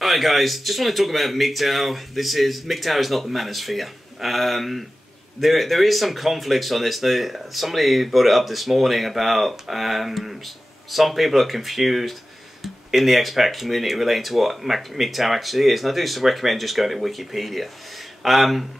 Alright guys, just want to talk about MGTOW. This is MGTOW is not the manosphere. Um, there, there is some conflicts on this. The, somebody brought it up this morning about um, some people are confused in the expat community relating to what MGTOW actually is. And I do recommend just going to Wikipedia. Um,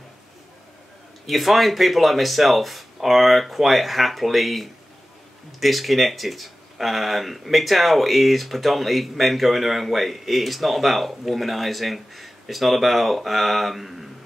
you find people like myself are quite happily disconnected um, MGTOW is predominantly men going their own way. It's not about womanizing. It's not about um,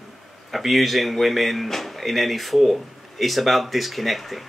abusing women in any form. It's about disconnecting.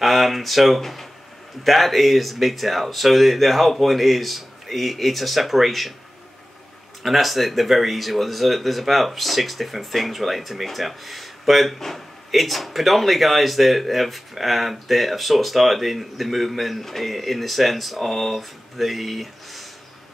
Um, so that is MGTOW. So the, the whole point is it's a separation. And that's the, the very easy one. There's, a, there's about six different things related to MGTOW. But it's predominantly guys that have uh, that have sort of started in the movement in the sense of the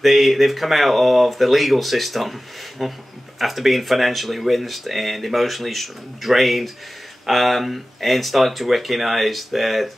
they they've come out of the legal system after being financially rinsed and emotionally drained, um, and started to recognise that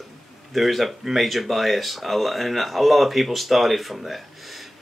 there is a major bias, and a lot of people started from there.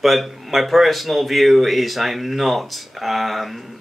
But my personal view is I'm not. Um,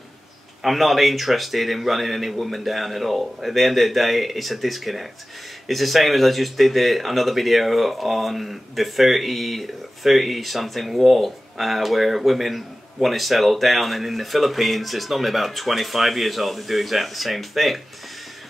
I'm not interested in running any woman down at all. At the end of the day, it's a disconnect. It's the same as I just did the, another video on the 30, 30 something wall uh, where women want to settle down and in the Philippines it's normally about 25 years old they do exactly the same thing.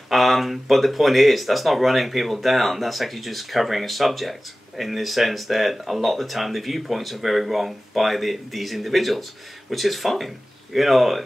Um, but the point is that's not running people down, that's actually just covering a subject in the sense that a lot of the time the viewpoints are very wrong by the, these individuals, which is fine. You know,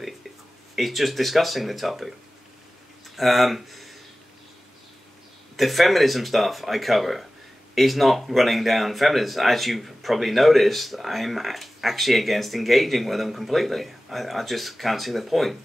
it's just discussing the topic. Um, the feminism stuff I cover is not running down feminists. As you probably noticed, I'm actually against engaging with them completely. I, I just can't see the point.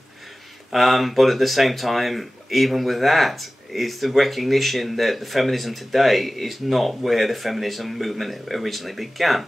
Um, but at the same time, even with that, is the recognition that the feminism today is not where the feminism movement originally began.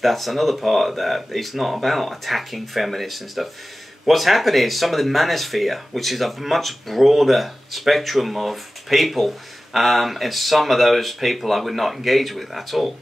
That's another part of that. It's not about attacking feminists and stuff What's happening is some of the manosphere, which is a much broader spectrum of people, um, and some of those people I would not engage with at all.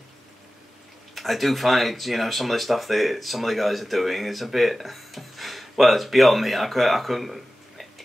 I do find, you know, some of the stuff that some of the guys are doing is a bit, well, it's beyond me. I could, I couldn't.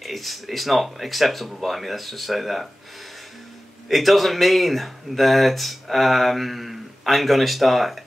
It's it's not acceptable by me. Let's just say that. It doesn't mean that um, I'm going to start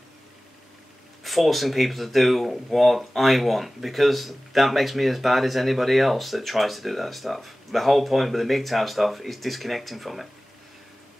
forcing people to do what I want because that makes me as bad as anybody else that tries to do that stuff. The whole point with the MGTOW stuff is disconnecting from it.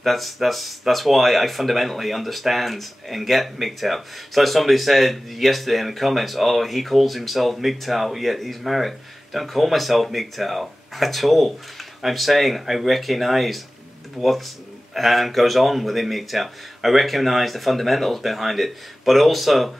That's that's that's why I fundamentally understand and get MGTOW. So somebody said yesterday in the comments, "Oh, he calls himself MGTOW, yet he's married." Don't call myself MGTOW at all. I'm saying I recognise what uh, goes on within MGTOW. I recognise the fundamentals behind it, but also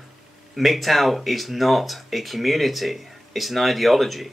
MGTOW is not a community; it's an ideology.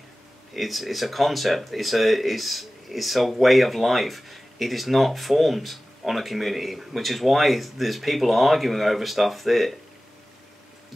It's it's a concept. It's a it's it's a way of life. It is not formed on a community, which is why there's people arguing over stuff that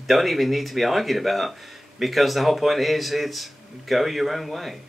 don't even need to be argued about, because the whole point is it's go your own way.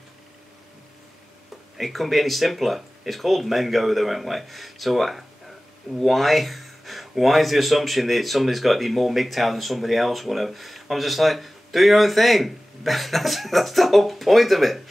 It couldn't be any simpler. It's called men go their own way. So uh, why? why is the assumption that somebody's got to be more MGTOW than somebody else? Whatever. I'm just like, do your own thing. that's that's the whole point of it.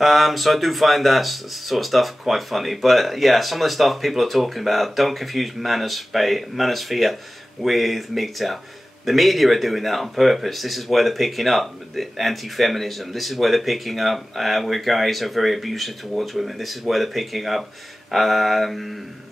Um, so I do find that sort of stuff quite funny. But yeah, some of the stuff people are talking about, don't confuse manosphere, manosphere with MGTOW. The media are doing that on purpose. This is where they're picking up anti-feminism. This is where they're picking up uh, where guys are very abusive towards women. This is where they're picking up um,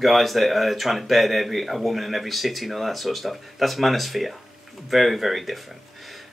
guys that are trying to bed every a woman in every city and all that sort of stuff. That's manosphere. Very, very different.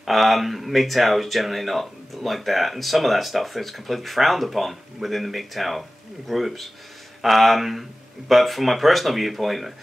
Um, MGTOW is generally not like that, and some of that stuff is completely frowned upon within the MGTOW groups. Um, but from my personal viewpoint,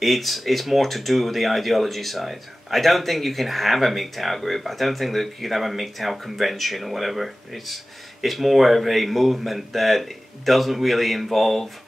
it's it's more to do with the ideology side. I don't think you can have a MGTOW group. I don't think that you can have a MGTOW convention or whatever. It's it's more of a movement that doesn't really involve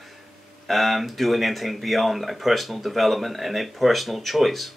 um, doing anything beyond a personal development and a personal choice.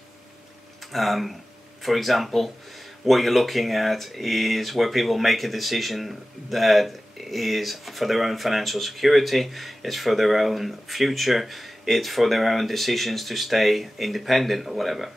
Um, for example, what you're looking at is where people make a decision that is for their own financial security, it's for their own future, it's for their own decisions to stay independent or whatever.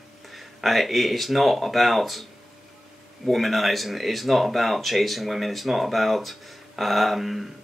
Uh, it's not about womanizing. It's not about chasing women. It's not about um,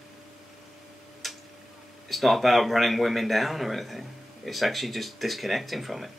it's not about running women down or anything. It's actually just disconnecting from it.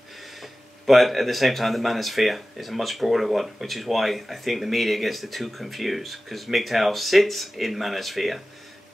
But at the same time, the manosphere is a much broader one, which is why I think the media gets the two confused. Because MGTOW sits in manosphere,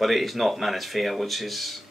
but it is not manosphere, which is,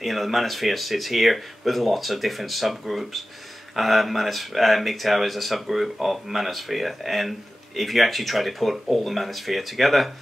you know, the manosphere sits here with lots of different subgroups. Uh, Manos, uh, MGTOW is a subgroup of manosphere, and if you actually try to put all the manosphere together,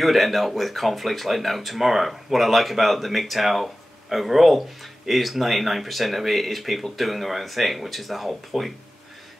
you would end up with conflicts like no tomorrow. What I like about the MGTOW overall is 99% of it is people doing their own thing, which is the whole point.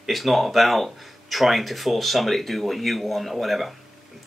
It's not about trying to force somebody to do what you want or whatever.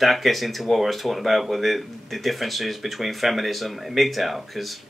That gets into what I was talking about with the, the differences between feminism and MGTOW, because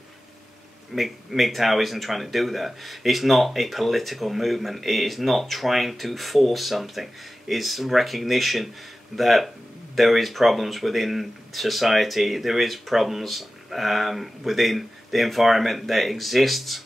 MGTOW isn't trying to do that. It's not a political movement. It is not trying to force something. It's recognition that there is problems within society. There is problems um, within the environment that exists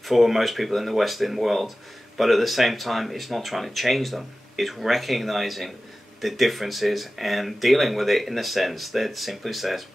for most people in the Western world. But at the same time, it's not trying to change them. It's recognizing the differences and dealing with it in a sense that simply says,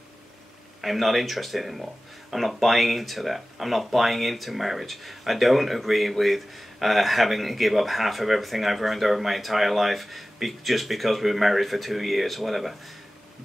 I'm not interested anymore. I'm not buying into that. I'm not buying into marriage. I don't agree with uh, having to give up half of everything I've earned over my entire life be just because we were married for two years or whatever.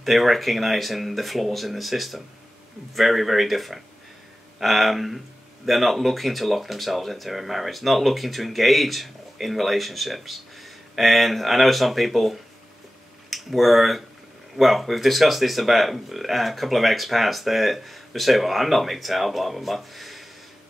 They're recognizing the flaws in the system. Very, very different. Um, they're not looking to lock themselves into a marriage, not looking to engage in relationships. And I know some people were, well, we've discussed this about uh, a couple of expats that would say, well, I'm not MGTOW, blah, blah, blah.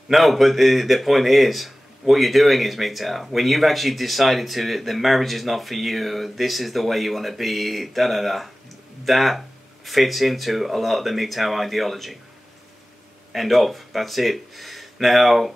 No, but the, the point is, what you're doing is MGTOW. When you've actually decided to, the marriage is not for you, this is the way you want to be, da da da, that fits into a lot of the MGTOW ideology. End of. That's it. Now,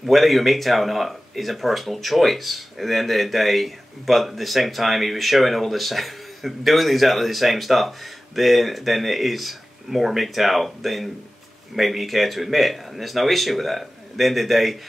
whether you're MGTOW or not is a personal choice at the end of the day, but at the same time, if you're showing all the same, doing exactly the same stuff, then, then it is more MGTOW than maybe you care to admit, and there's no issue with that. At the end of the day,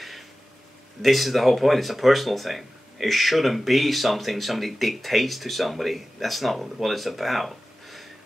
this is the whole point. It's a personal thing. It shouldn't be something somebody dictates to somebody. That's not what it's about.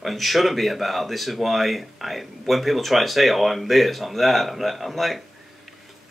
And shouldn't be about. This is why I, when people try to say, "Oh, I'm this, I'm that," I'm like, I'm like,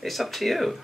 it's up to you.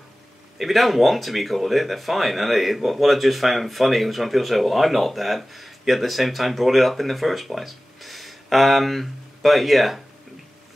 If you don't want to be called it, they're fine. And what I just found funny was when people say, "Well, I'm not that," yet at the same time brought it up in the first place. Um, but yeah,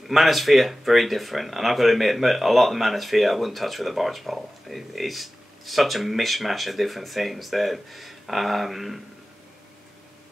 Manosphere, very different. And I've got to admit, a lot of the Manosphere I wouldn't touch with a barge pole. it's such a mishmash of different things that um,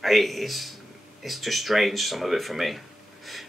it's, it's just strange, some of it for me.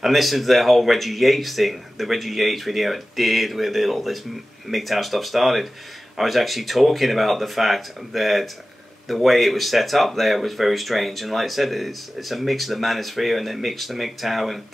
And this is the whole Reggie Yates thing, the Reggie Yates video I did where all this MGTOW stuff started. I was actually talking about the fact that the way it was set up there was very strange. And like I said, it's, it's a mix of the Manosphere and then mix the MGTOW and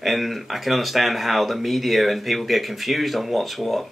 and I can understand how the media and people get confused on what's what.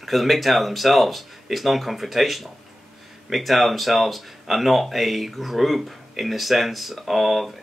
Because MGTOW themselves is non-confrontational. MGTOW themselves are not a group in the sense of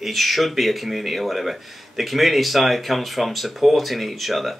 it should be a community or whatever. The community side comes from supporting each other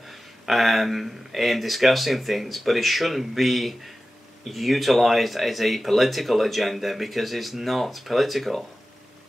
um, and discussing things, but it shouldn't be utilized as a political agenda because it's not political.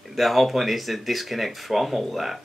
The whole point is to disconnect from all that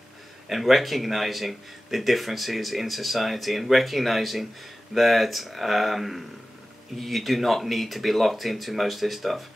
and recognizing the differences in society and recognizing that um, you do not need to be locked into most of this stuff.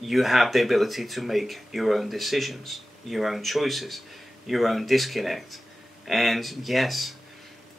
You have the ability to make your own decisions, your own choices, your own disconnect. And yes,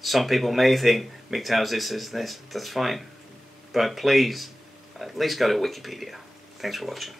some people may think MGTOW's this is this, that's fine. But please, at least go to Wikipedia. Thanks for watching.